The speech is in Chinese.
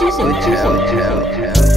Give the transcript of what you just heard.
知性，知性，知性。